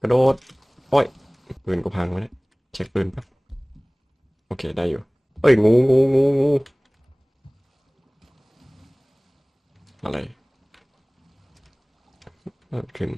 กระโดด โอ้ยปืนก็พังไปแล้วเช็คปืนป๊บโอเคได้อยู่เอ้ยงูงูงูงูอะไรขึ้น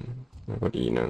แล้วก็ดีนะ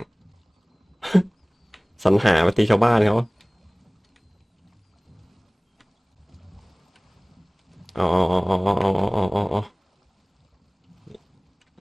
สรรหามาตีชาวบ้านเขาอ๋ออ๋ออ๋ออ๋ออ๋ออ๋ออ๋อ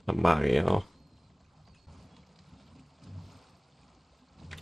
ลำบากเลยอ๋อ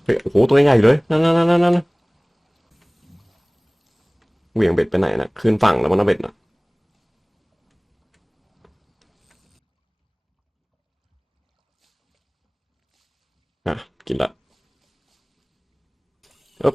เฮ้ยโอ้โหตัวใหญ่เลยนั่นนั่นนั่นนั่นนั่นเหวี่ยงเบ็ดไปไหนนะขึ้นฝั่งแล้วมันนะเบ็ดนะอะกินละอ๊บ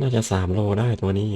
น่าจะสามโลได้ตัวนี้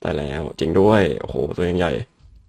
แต่แล้วจริงด้วย โอ้โห ตัวยังใหญ่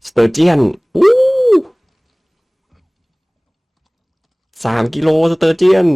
สเตอร์เจียนอู้ สามกิโลสเตอร์เจียน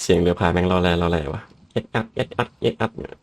เสียงเรือพายแม่งรอแลรอแลวะเอ็ดอัดเอ็ดอัดเอ็ดอัดเนี่ย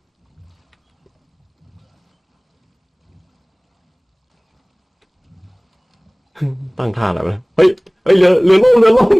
ตั้งท่าแล้วนะเฮ้ย เฮ้ย เรือ เรือล่ม เรือล่ม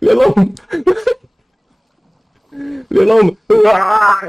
เรือล่ม เรือล่มว้าย